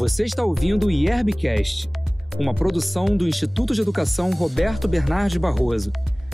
Você está ouvindo o IERBcast, uma produção do Instituto de Educação Roberto Bernardes Barroso,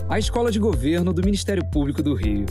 a escola de governo do Ministério Público do Rio.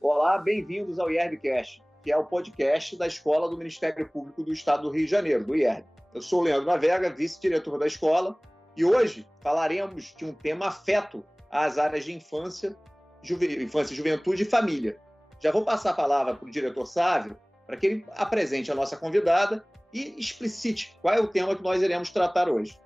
Olá, bem-vindos ao IERBcast, que é o podcast da Escola do Ministério Público do Estado do Rio de Janeiro, do IERB. Eu sou o Leandro Navega, vice-diretor da escola, e hoje falaremos de um tema afeto às áreas de infância, infância, juventude e família, já vou passar a palavra para o diretor Sávio, para que ele apresente a nossa convidada e explicite qual é o tema que nós iremos tratar hoje.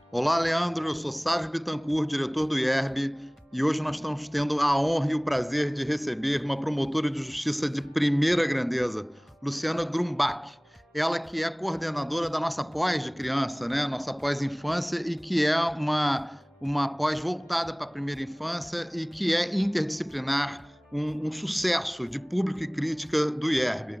Olá, Leandro. Eu sou Sávio Bittencourt, diretor do IERB, e hoje nós estamos tendo a honra e o prazer de receber uma promotora de justiça de primeira grandeza, Luciana Grumbach. Ela que é coordenadora da nossa pós de criança, né? Nossa pós-infância, e que é uma, uma pós voltada para a primeira infância e que é interdisciplinar um, um sucesso de público e crítica do IERB.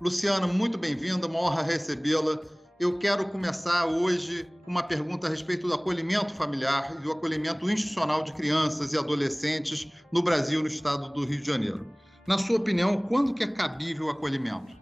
Luciana, muito bem-vinda, uma honra recebê-la. Eu quero começar hoje com uma pergunta a respeito do acolhimento familiar e do acolhimento institucional de crianças e adolescentes no Brasil, no estado do Rio de Janeiro. Na sua opinião, quando que é cabível o acolhimento?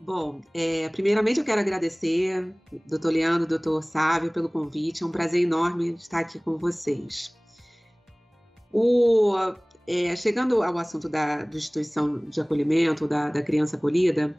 Bom, é, primeiramente eu quero agradecer, doutor Leandro, doutor Sávio, pelo convite. É um prazer enorme estar aqui com vocês. O, é, chegando ao assunto da, da, instituição de acolhimento da, da criança acolhida,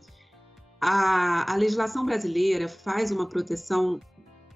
a, a, legislação brasileira faz uma proteção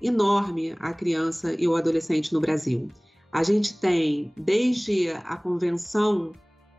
enorme à criança e ao adolescente no Brasil. A gente tem, desde a Convenção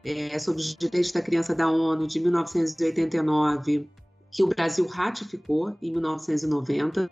é, sobre os Direitos da Criança da ONU de 1989, que o Brasil ratificou em 1990,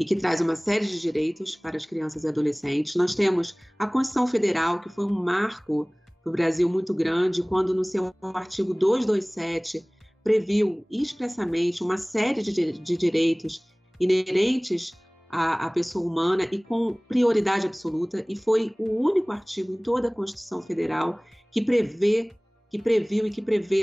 e que traz uma série de direitos para as crianças e adolescentes. Nós temos a Constituição Federal, que foi um marco para o Brasil muito grande, quando no seu artigo 227 previu expressamente uma série de, de direitos inerentes à, à, pessoa humana e com prioridade absoluta, e foi o único artigo em toda a Constituição Federal que prevê que previu e que prevê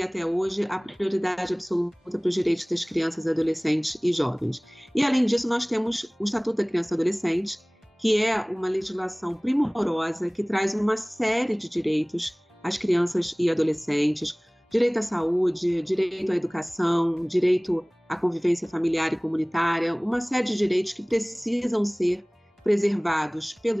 até hoje a prioridade absoluta para os direitos das crianças, adolescentes e jovens. E, além disso, nós temos o Estatuto da Criança e Adolescente, que é uma legislação primorosa que traz uma série de direitos às crianças e adolescentes, direito à saúde, direito à educação, direito à convivência familiar e comunitária, uma série de direitos que precisam ser preservados pelo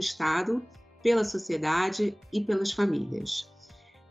Estado, pela sociedade e pelas famílias.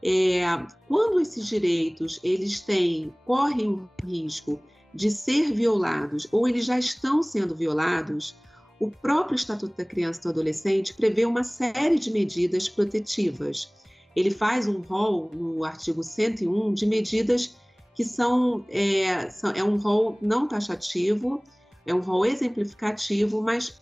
É, quando esses direitos eles têm correm o risco de ser violados ou eles já estão sendo violados, o próprio Estatuto da Criança e do Adolescente prevê uma série de medidas protetivas. Ele faz um rol no artigo 101 de medidas que são é, são, é um rol não taxativo, é um rol exemplificativo, mas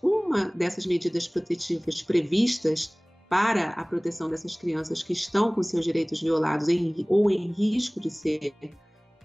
uma dessas medidas protetivas previstas para a proteção dessas crianças que estão com seus direitos violados em, ou em risco de ser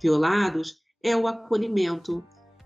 violados é o acolhimento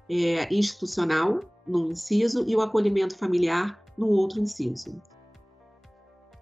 é, institucional, num inciso, e o acolhimento familiar, no outro inciso.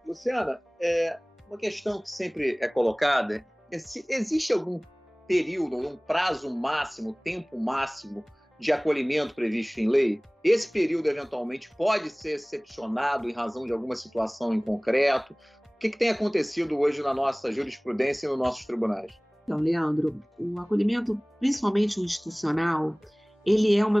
Luciana, é, uma questão que sempre é colocada é se existe algum período, um prazo máximo, tempo máximo de acolhimento previsto em lei, esse período eventualmente pode ser excepcionado em razão de alguma situação em concreto. O que, que tem acontecido hoje na nossa jurisprudência e nos nossos tribunais? Então, Leandro, o acolhimento, principalmente o institucional, ele é uma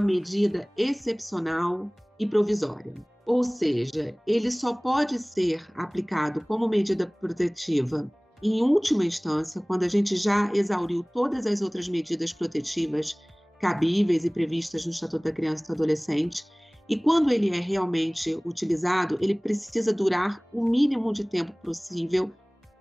medida excepcional e provisória. Ou seja, ele só pode ser aplicado como medida protetiva em última instância, quando a gente já exauriu todas as outras medidas protetivas cabíveis e previstas no Estatuto da Criança e do Adolescente. E quando ele é realmente utilizado, ele precisa durar o mínimo de tempo possível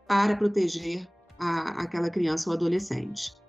para proteger a, aquela criança ou adolescente.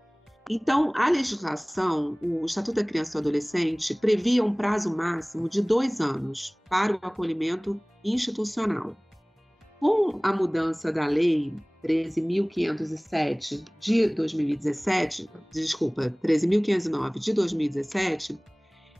Então, a legislação, o Estatuto da Criança e do Adolescente, previa um prazo máximo de dois anos para o acolhimento institucional. Com a mudança da lei 13.507 de 2017, desculpa, 13.509 de 2017,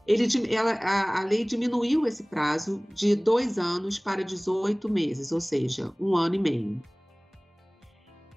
ele, ela, a, a, lei diminuiu esse prazo de dois anos para 18 meses, ou seja, um ano e meio.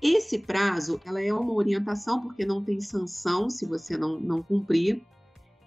Esse prazo, ela é uma orientação, porque não tem sanção se você não, não cumprir,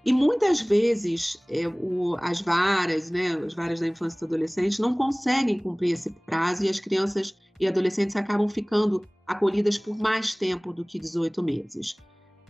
E muitas vezes é, o, as varas, né, as varas da infância e do adolescente não conseguem cumprir esse prazo e as crianças e adolescentes acabam ficando acolhidas por mais tempo do que 18 meses.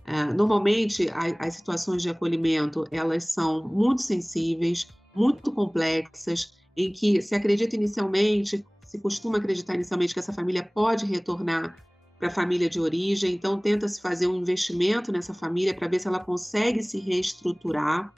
Uh, normalmente, a, as situações de acolhimento elas são muito sensíveis, muito complexas, em que se acredita inicialmente, se costuma acreditar inicialmente que essa família pode retornar para a família de origem, então tenta-se fazer um investimento nessa família para ver se ela consegue se reestruturar.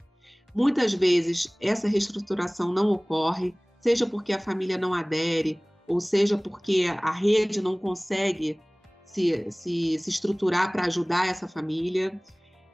Muitas vezes essa reestruturação não ocorre, seja porque a família não adere, ou seja porque a rede não consegue se, se, se estruturar para ajudar essa família.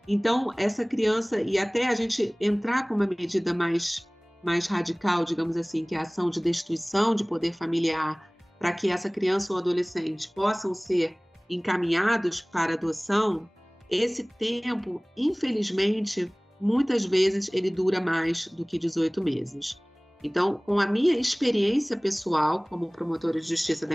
Então, essa criança, e até a gente entrar com uma medida mais, mais radical, digamos assim, que é a ação de destruição de poder familiar, para que essa criança ou adolescente possam ser encaminhados para adoção, esse tempo, infelizmente, muitas vezes ele dura mais do que 18 meses. Então, com a minha experiência pessoal como promotora de justiça da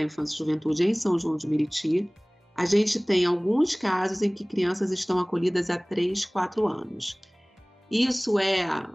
infância e juventude em São João de Meriti, a gente tem alguns casos em que crianças estão acolhidas há 3, 4 anos. Isso é,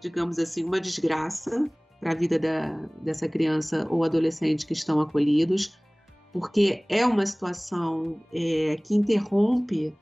digamos assim, uma desgraça, para a vida da, dessa criança ou adolescente que estão acolhidos, porque é uma situação é, que interrompe,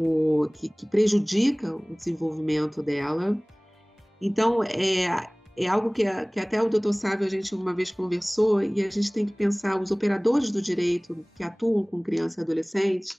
o, que, que, prejudica o desenvolvimento dela. Então, é, é algo que, que até o doutor Sávio a gente uma vez conversou e a gente tem que pensar, os operadores do direito que atuam com criança e adolescente,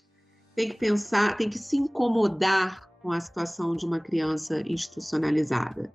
tem que pensar, tem que se incomodar com a situação de uma criança institucionalizada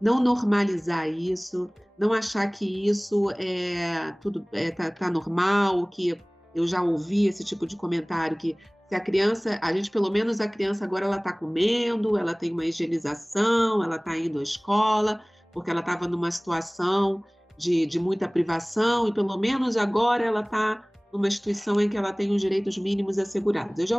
não normalizar isso, não achar que isso é tudo é, tá, tá normal, que eu já ouvi esse tipo de comentário que se a criança, a gente pelo menos a criança agora ela está comendo, ela tem uma higienização, ela está indo à escola, porque ela estava numa situação de, de muita privação e pelo menos agora ela está numa instituição em que ela tem os direitos mínimos assegurados. Eu já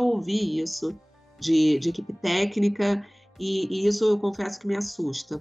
ouvi isso de, de equipe técnica e, e isso eu confesso que me assusta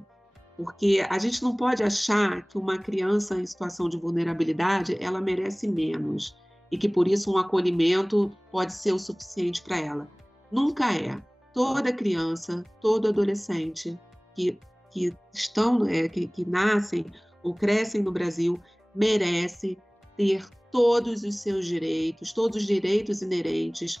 porque a gente não pode achar que uma criança em situação de vulnerabilidade ela merece menos e que por isso um acolhimento pode ser o suficiente para ela. Nunca é. Toda criança, todo adolescente que, que estão, é, que, que nascem ou crescem no Brasil merece ter todos os seus direitos, todos os direitos inerentes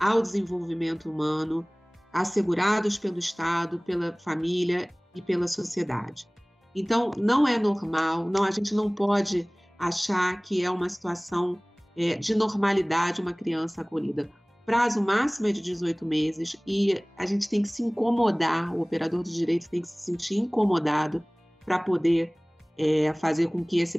ao desenvolvimento humano, assegurados pelo Estado, pela família e pela sociedade. Então, não é normal, não, a gente não pode achar que é uma situação é, de normalidade uma criança acolhida. Prazo máximo é de 18 meses e a gente tem que se incomodar, o operador de direito tem que se sentir incomodado para poder é, fazer com que esse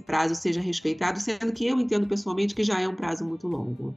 prazo seja respeitado, sendo que eu entendo pessoalmente que já é um prazo muito longo.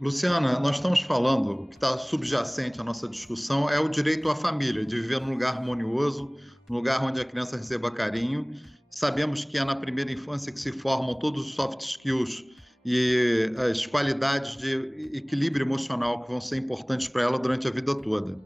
Luciana, nós estamos falando, o que está subjacente à nossa discussão é o direito à família, de viver num lugar harmonioso, num lugar onde a criança receba carinho. Sabemos que é na primeira infância que se formam todos os soft skills e as qualidades de equilíbrio emocional que vão ser importantes para ela durante a vida toda.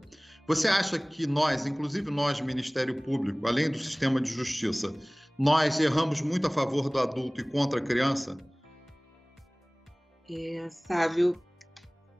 Você acha que nós, inclusive nós, Ministério Público, além do sistema de justiça, nós erramos muito a favor do adulto e contra a criança? É, Sávio,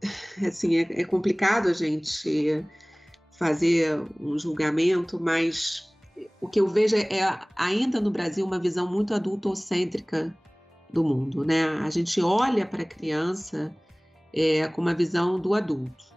assim, é, é complicado a gente fazer um julgamento, mas o que eu vejo é ainda no Brasil uma visão muito adultocêntrica do mundo, né? A gente olha para a criança é, com uma visão do adulto.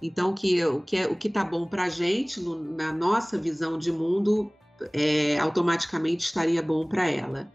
Então, que, o que é, o que está bom para a gente, no, na nossa visão de mundo, é, automaticamente estaria bom para ela.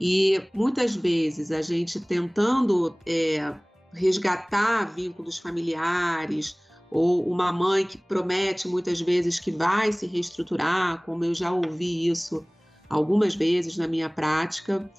E muitas vezes a gente tentando é, resgatar vínculos familiares, ou uma mãe que promete muitas vezes que vai se reestruturar, como eu já ouvi isso algumas vezes na minha prática.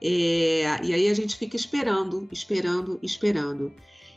É, e aí a gente fica esperando, esperando, esperando.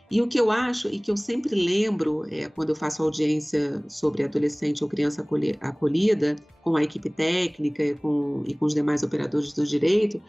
E o que eu acho e que eu sempre lembro é, quando eu faço audiência sobre adolescente ou criança acolhida, com a equipe técnica e com, e com os demais operadores do direito,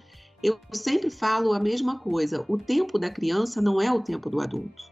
eu sempre falo a mesma coisa: o tempo da criança não é o tempo do adulto.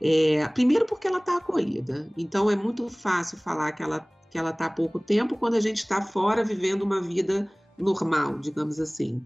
É, primeiro, porque ela está acolhida, então é muito fácil falar que ela que ela está há pouco tempo quando a gente está fora vivendo uma vida normal, digamos assim.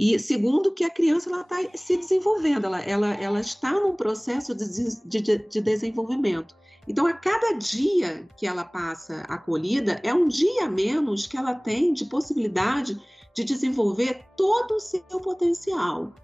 E segundo, que a criança está se desenvolvendo, ela, ela, ela está num processo de, de, de desenvolvimento. Então, a cada dia que ela passa acolhida, é um dia menos que ela tem de possibilidade de desenvolver todo o seu potencial.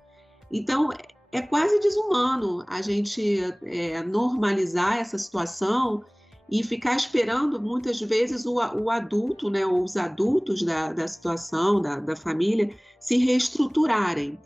Então, é quase desumano a gente é, normalizar essa situação e ficar esperando muitas vezes o, o adulto, né, ou os adultos da, da situação, da, da família, se reestruturarem.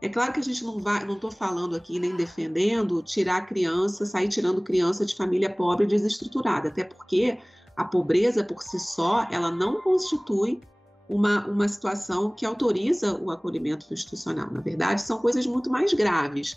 É claro que a gente não vai, não estou falando aqui nem defendendo tirar criança, sair tirando criança de família pobre e desestruturada, até porque a pobreza por si só, ela não constitui uma, uma situação que autoriza o acolhimento institucional. Na verdade, são coisas muito mais graves,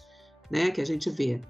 né, que a gente vê.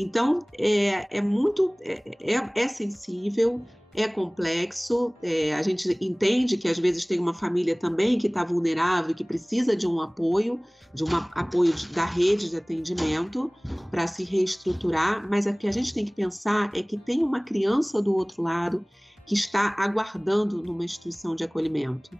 Então, é, é muito, é, é, é sensível, é complexo, é, a gente entende que às vezes tem uma família também que está vulnerável, que precisa de um apoio, de um apoio da rede de atendimento para se reestruturar, mas o que a gente tem que pensar é que tem uma criança do outro lado que está aguardando numa instituição de acolhimento.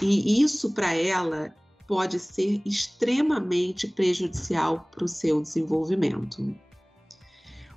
E isso para ela pode ser extremamente prejudicial para o seu desenvolvimento.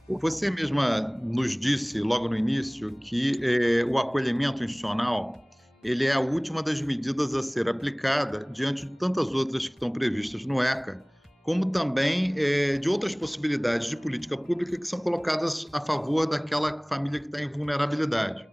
Você mesma nos disse logo no início que eh, o acolhimento institucional ele é a última das medidas a ser aplicada diante de tantas outras que estão previstas no ECA, como também eh, de outras possibilidades de política pública que são colocadas a favor daquela família que está em vulnerabilidade.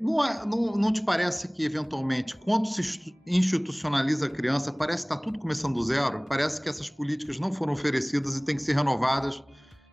Não, é, não, não, te parece que, eventualmente, quando se institucionaliza a criança, parece que está tudo começando do zero? Parece que essas políticas não foram oferecidas e têm que ser renovadas,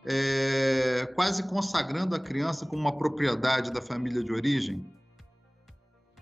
é, quase consagrando a criança como uma propriedade da família de origem?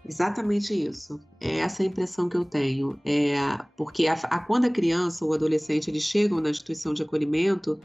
Exatamente isso. É essa a impressão que eu tenho. É, porque a, a, quando a criança ou adolescente eles chegam na instituição de acolhimento,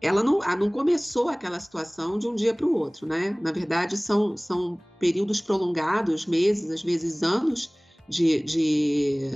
ela não, não começou aquela situação de um dia para o outro, né? Na verdade, são, são períodos prolongados, meses, às vezes anos, de, de,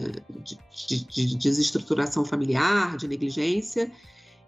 de, de desestruturação familiar, de negligência.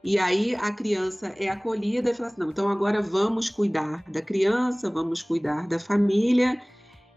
E aí a criança é acolhida e fala assim: não, então agora vamos cuidar da criança, vamos cuidar da família.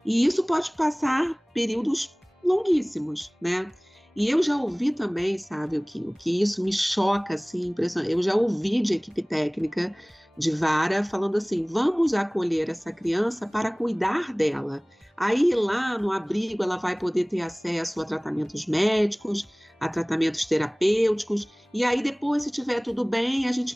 E isso pode passar períodos longuíssimos, né? E eu já ouvi também, sabe, o que, o que isso me choca, assim, impressionante. Eu já ouvi de equipe técnica de vara falando assim: vamos acolher essa criança para cuidar dela. Aí lá no abrigo ela vai poder ter acesso a tratamentos médicos, a tratamentos terapêuticos, e aí depois, se tiver tudo bem, a gente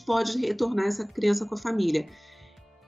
pode retornar essa criança com a família.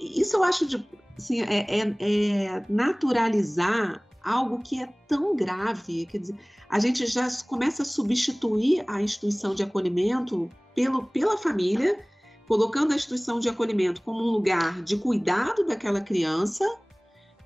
Isso eu acho de, assim, é, é, é naturalizar algo que é tão grave, quer dizer, a gente já começa a substituir a instituição de acolhimento pelo, pela família, colocando a instituição de acolhimento como um lugar de cuidado daquela criança,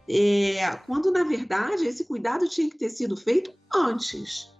é, quando na verdade esse cuidado tinha que ter sido feito antes.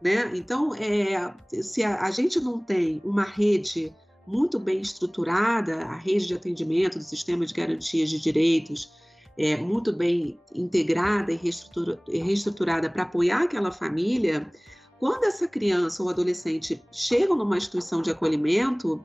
Né? Então, é, se a, a gente não tem uma rede muito bem estruturada, a rede de atendimento do sistema de garantias de direitos, é, muito bem integrada e reestruturada para apoiar aquela família, quando essa criança ou adolescente chegam numa instituição de acolhimento,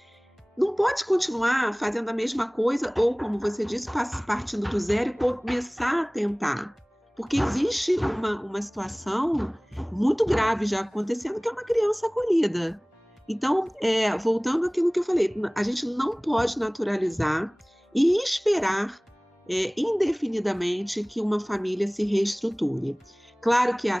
não pode continuar fazendo a mesma coisa ou, como você disse, partindo do zero e começar a tentar. Porque existe uma, uma situação muito grave já acontecendo, que é uma criança acolhida. Então, é, voltando àquilo que eu falei, a gente não pode naturalizar e esperar é, indefinidamente que uma família se reestruture. Claro que há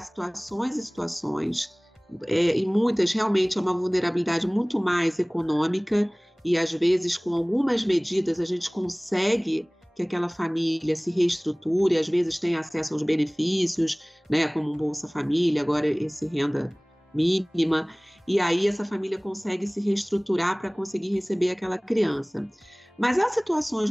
situações e situações, é, e muitas realmente é uma vulnerabilidade muito mais econômica, e às vezes com algumas medidas a gente consegue que aquela família se reestruture, às vezes tem acesso aos benefícios, né, como Bolsa Família, agora esse renda mínima, e aí essa família consegue se reestruturar para conseguir receber aquela criança. Mas há situações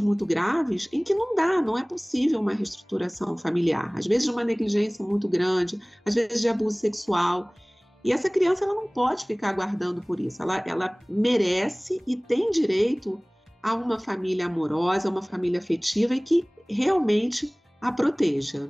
muito graves em que não dá, não é possível uma reestruturação familiar. Às vezes de uma negligência muito grande, às vezes de abuso sexual. E essa criança ela não pode ficar aguardando por isso. Ela, ela merece e tem direito a uma família amorosa, uma família afetiva e que realmente a proteja.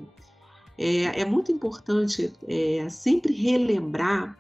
É, é muito importante é, sempre relembrar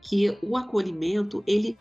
que o acolhimento ele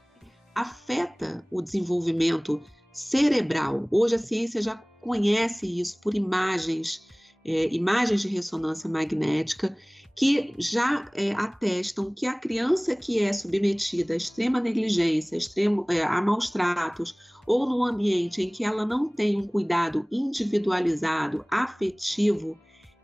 afeta o desenvolvimento cerebral. Hoje a ciência já conhece isso por imagens, é, imagens de ressonância magnética, que já é, atestam que a criança que é submetida a extrema negligência, extremo, é, a maus tratos, ou num ambiente em que ela não tem um cuidado individualizado, afetivo,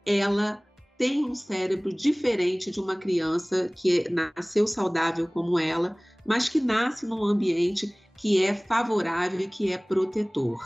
ela tem um cérebro diferente de uma criança que nasceu saudável como ela, mas que nasce num ambiente que é favorável e que é protetor.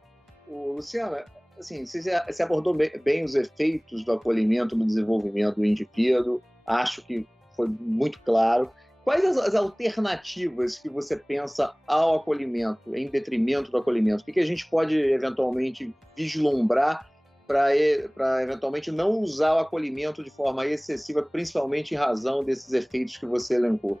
Luciana, assim, você abordou bem os efeitos do acolhimento no desenvolvimento do indivíduo, acho que foi muito claro. Quais as, as alternativas que você pensa ao acolhimento, em detrimento do acolhimento? O que, que a gente pode eventualmente vislumbrar para eventualmente não usar o acolhimento de forma excessiva, principalmente em razão desses efeitos que você elencou?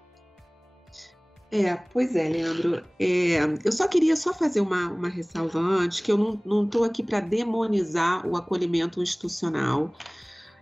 É, pois é, Leandro. É, eu só queria só fazer uma, uma ressalva antes, que eu não estou aqui para demonizar o acolhimento institucional,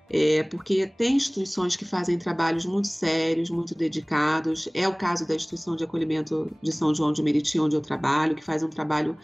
é, porque tem instituições que fazem trabalhos muito sérios, muito dedicados. É o caso da instituição de acolhimento de São João de Meriti, onde eu trabalho, que faz um trabalho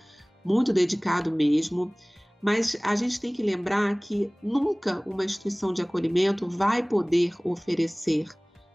muito dedicado mesmo. Mas a gente tem que lembrar que nunca uma instituição de acolhimento vai poder oferecer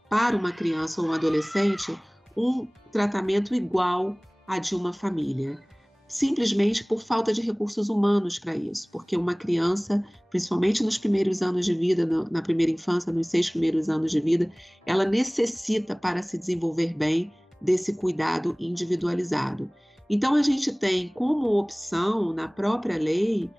para uma criança ou um adolescente um tratamento igual a de uma família, simplesmente por falta de recursos humanos para isso, porque uma criança, principalmente nos primeiros anos de vida, na primeira infância, nos seis primeiros anos de vida, ela necessita para se desenvolver bem desse cuidado individualizado. Então a gente tem como opção na própria lei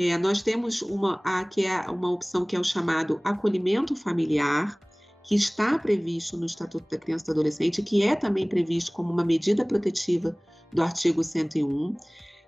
é, nós temos uma, a, que é uma opção que é o chamado acolhimento familiar, que está previsto no Estatuto da Criança e do Adolescente, que é também previsto como uma medida protetiva do artigo 101.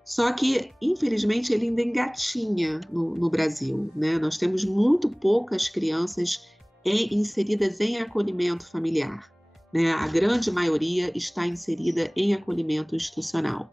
Só que, infelizmente, ele ainda engatinha no, no Brasil. Né? Nós temos muito poucas crianças em, inseridas em acolhimento familiar. Né? A grande maioria está inserida em acolhimento institucional.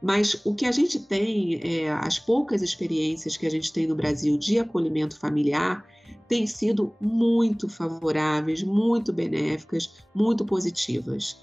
Mas o que a gente tem, é, as poucas experiências que a gente tem no Brasil de acolhimento familiar, têm sido muito favoráveis, muito benéficas, muito positivas.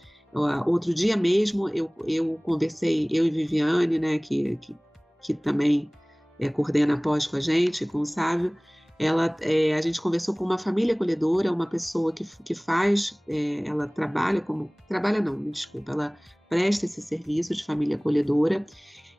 Outro dia mesmo eu, eu conversei, eu e Viviane, né, que, que, que também é, coordena pós com a gente, com o Sávio, ela, é, a gente conversou com uma família acolhedora, uma pessoa que, que faz, é, ela trabalha como, trabalha não, me desculpa, ela presta esse serviço de família acolhedora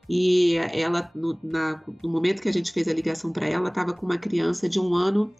e ela, no, na, no momento que a gente fez a ligação para ela, estava com uma criança de um ano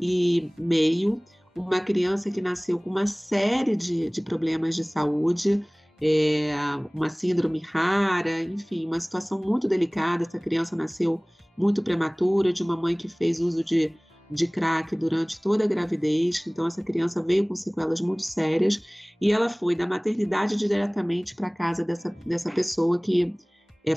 e meio, uma criança que nasceu com uma série de, de problemas de saúde, é, uma síndrome rara, enfim, uma situação muito delicada. Essa criança nasceu muito prematura, de uma mãe que fez uso de, de crack durante toda a gravidez. Então, essa criança veio com sequelas muito sérias e ela foi da maternidade diretamente para a casa dessa, dessa pessoa que é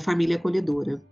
família acolhedora.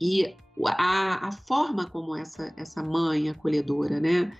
E a, a forma como essa, essa mãe acolhedora né,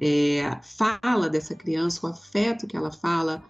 é, fala dessa criança, o afeto que ela fala,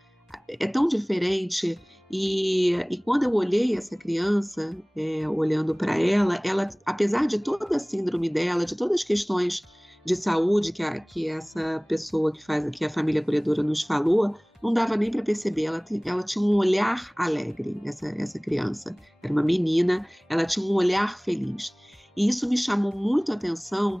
é tão diferente. E, e quando eu olhei essa criança, é, olhando para ela, ela, apesar de toda a síndrome dela, de todas as questões de saúde que, a, que essa pessoa que faz, que a família acolhedora nos falou, não dava nem para perceber. Ela, ela tinha um olhar alegre, essa, essa criança. Era uma menina, ela tinha um olhar feliz. E isso me chamou muito a atenção,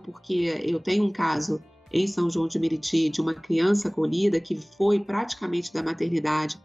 porque eu tenho um caso em São João de Meriti de uma criança acolhida que foi praticamente da maternidade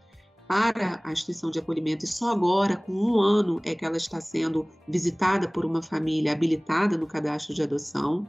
para a instituição de acolhimento e só agora, com um ano, é que ela está sendo visitada por uma família habilitada no cadastro de adoção.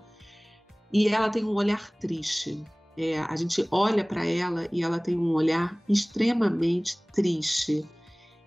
E ela tem um olhar triste. É, a gente olha para ela e ela tem um olhar extremamente triste.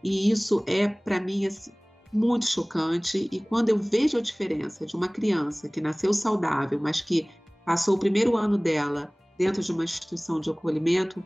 E isso é, para mim, assim, muito chocante. E quando eu vejo a diferença de uma criança que nasceu saudável, mas que passou o primeiro ano dela dentro de uma instituição de acolhimento,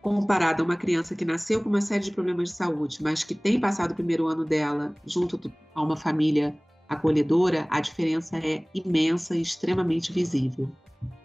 comparada a uma criança que nasceu com uma série de problemas de saúde, mas que tem passado o primeiro ano dela junto a uma família acolhedora, a diferença é imensa e extremamente visível.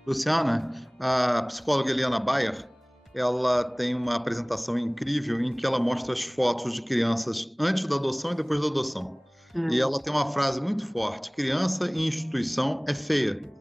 Luciana, a psicóloga Eliana Bayer, ela tem uma apresentação incrível em que ela mostra as fotos de crianças antes da adoção e depois da adoção. Uhum. E ela tem uma frase muito forte: criança em instituição é feia.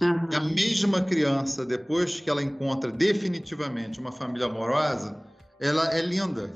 Uhum. E a mesma criança, depois que ela encontra definitivamente uma família amorosa, ela é linda.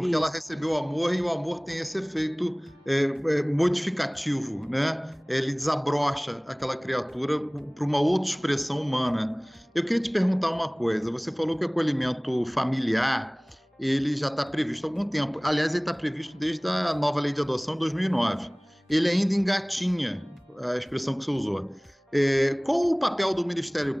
Porque Isso. ela recebeu amor e o amor tem esse efeito é, é, modificativo, né? Ele desabrocha aquela criatura para uma outra expressão humana. Eu queria te perguntar uma coisa. Você falou que o acolhimento familiar ele já está previsto há algum tempo. Aliás, ele está previsto desde a nova lei de adoção de 2009. Ele ainda engatinha a expressão que você usou. É, qual o papel do Ministério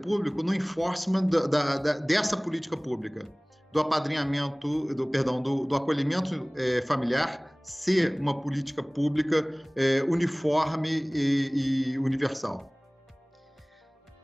Público no enforcement da, da, da, dessa política pública? Do apadrinhamento, do perdão, do, do acolhimento é, familiar ser uma política pública é, uniforme e, e universal?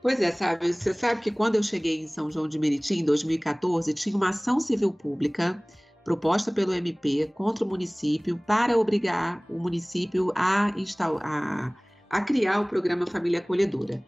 Pois é, sabe, você sabe que quando eu cheguei em São João de Meriti, em 2014, tinha uma ação civil pública proposta pelo MP contra o município para obrigar o município a, a, a criar o programa Família Acolhedora.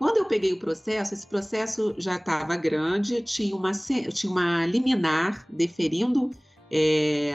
Quando eu peguei o processo, esse processo já estava grande, tinha uma, tinha uma liminar deferindo é,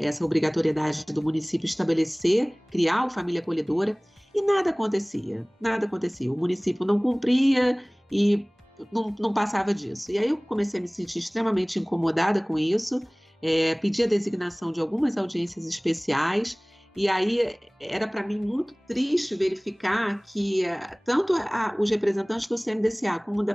essa obrigatoriedade do município estabelecer, criar o Família Acolhedora, e nada acontecia, nada acontecia. O município não cumpria e não, não passava disso. E aí eu comecei a me sentir extremamente incomodada com isso, é, pedi a designação de algumas audiências especiais, e aí era para mim muito triste verificar que eh, tanto a, os representantes do CMDCA como da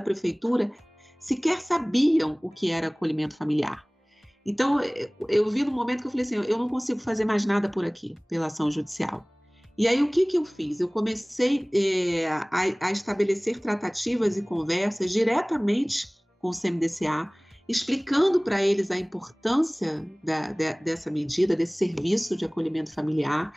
prefeitura sequer sabiam o que era acolhimento familiar. Então, eh, eu vi no momento que eu falei assim: eu não consigo fazer mais nada por aqui, pela ação judicial. E aí, o que, que eu fiz? Eu comecei é, a, a estabelecer tratativas e conversas diretamente com o CMDCA, explicando para eles a importância da, de, dessa medida, desse serviço de acolhimento familiar,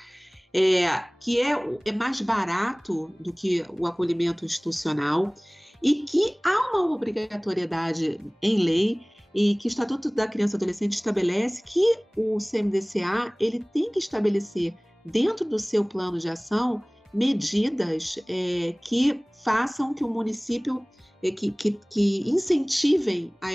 é, que é, é mais barato do que o acolhimento institucional e que há uma obrigatoriedade em lei e que o Estatuto da Criança e Adolescente estabelece que o CMDCA ele tem que estabelecer dentro do seu plano de ação medidas é, que façam que o município que, que, que incentivem a,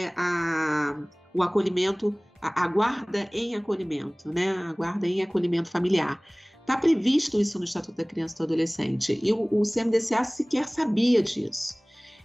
a, o acolhimento, a, a, guarda em acolhimento, né? a guarda em acolhimento familiar. Está previsto isso no Estatuto da Criança e do Adolescente, e o, o CMDCA sequer sabia disso.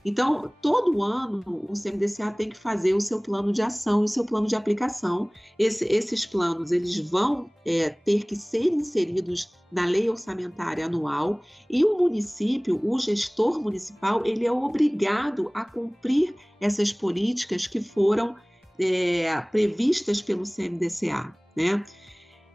Então, todo ano, o CMDCA tem que fazer o seu plano de ação e o seu plano de aplicação. Esse, esses planos eles vão é, ter que ser inseridos na lei orçamentária anual e o município, o gestor municipal, ele é obrigado a cumprir essas políticas que foram é, previstas pelo CMDCA, né?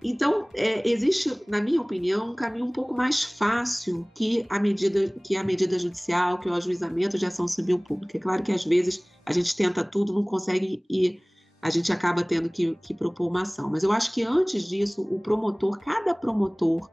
Então, é, existe, na minha opinião, um caminho um pouco mais fácil que a medida que a medida judicial, que o ajuizamento de ação civil pública. É claro que às vezes a gente tenta tudo, não consegue e a gente acaba tendo que, que propor uma ação. Mas eu acho que antes disso, o promotor, cada promotor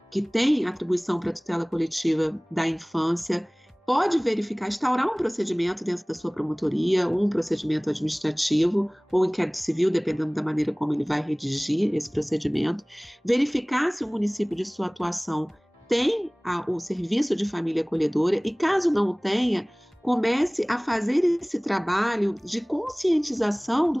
que tem atribuição para tutela coletiva da infância, pode verificar, instaurar um procedimento dentro da sua promotoria, um procedimento administrativo ou inquérito civil, dependendo da maneira como ele vai redigir esse procedimento, verificar se o município de sua atuação tem a, o serviço de família acolhedora e, caso não o tenha, comece a fazer esse trabalho de conscientização do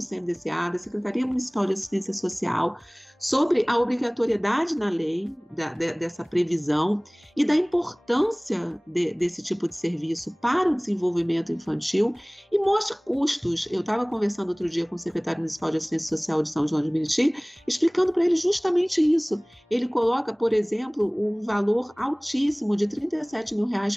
CMDCA, da Secretaria Municipal de Assistência Social, sobre a obrigatoriedade na lei da, de, dessa previsão e da importância de, desse tipo de serviço para o desenvolvimento infantil e mostra custos. Eu estava conversando outro dia com o secretário municipal de assistência social de São João de Meriti, explicando para ele justamente isso. Ele coloca, por exemplo, um valor altíssimo de 37 mil reais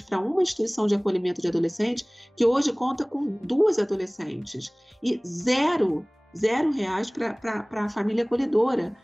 para uma instituição de acolhimento de adolescente que hoje conta com duas adolescentes e zero zero reais para a família acolhedora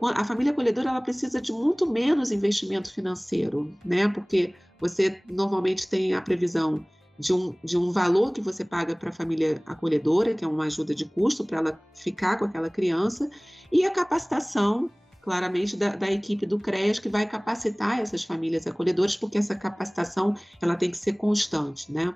a família acolhedora ela precisa de muito menos investimento financeiro, né? Porque você normalmente tem a previsão de um, de um valor que você paga para a família acolhedora, que é uma ajuda de custo para ela ficar com aquela criança, e a capacitação, claramente, da, da, equipe do CREAS, que vai capacitar essas famílias acolhedoras, porque essa capacitação ela tem que ser constante, né?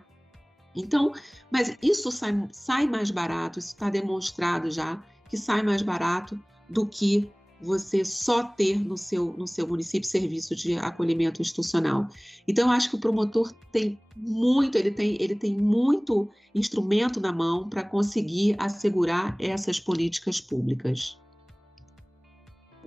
Então, mas isso sai, sai mais barato, isso está demonstrado já, que sai mais barato do que você só ter no seu, no seu município serviço de acolhimento institucional. Então, eu acho que o promotor tem muito, ele tem, ele tem muito instrumento na mão para conseguir assegurar essas políticas públicas.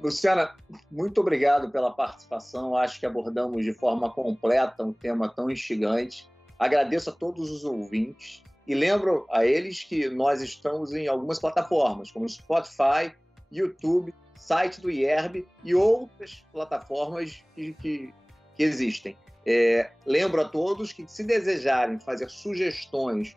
Luciana, muito obrigado pela participação. Acho que abordamos de forma completa um tema tão instigante. Agradeço a todos os ouvintes e lembro a eles que nós estamos em algumas plataformas, como Spotify, YouTube, site do IERB e outras plataformas que, que, que existem. É, lembro a todos que, se desejarem fazer sugestões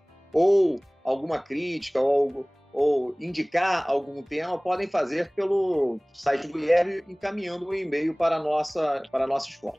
ou alguma crítica ou, ou indicar algum tema, podem fazer pelo site do IERB, encaminhando um e-mail para a nossa, para a nossa escola.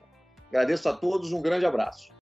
Agradeço a todos, um grande abraço.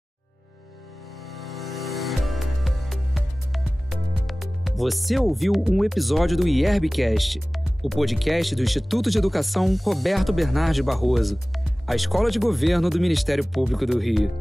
Você ouviu um episódio do IERBcast, o podcast do Instituto de Educação Roberto Bernardi Barroso, a escola de governo do Ministério Público do Rio.